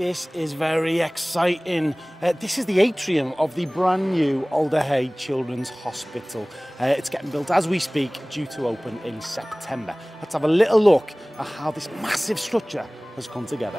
This is very exciting. Uh, this is the atrium of the brand new Alder Hey Children's Hospital. Uh, it's getting built as we speak, due to open in September. Let's have a little look at how this massive structure has come together.